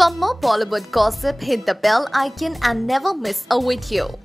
For more Bollywood gossip, hit the bell icon and never miss a video.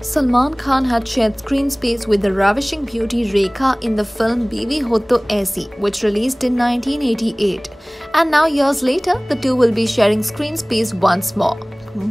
Salman Khan had shared screen space with the ravishing beauty Rekha in the film Biwi Ho To Aisi, which released in 1988. And now, years later, the two will be sharing screen space once more.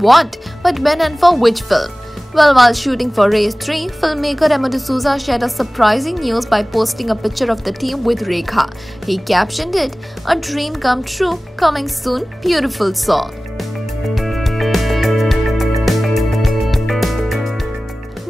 What? But when and for which film? Well, while shooting for Race 3, filmmaker Remo D'Souza shared a surprising news by posting a picture of the team with Rekha. He captioned it, A dream come true, coming soon, beautiful song.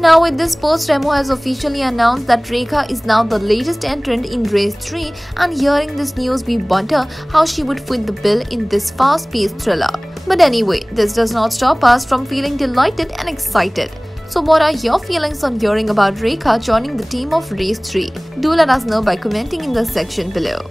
Now with this post, Remo has officially announced that Rekha is now the latest entrant in Race 3 and hearing this news we wonder how she would fit the bill in this fast-paced thriller. But anyway, this does not stop us from feeling delighted and excited. So what are your feelings on hearing about Rekha joining the team of Race 3? Do let us know by commenting in the section below.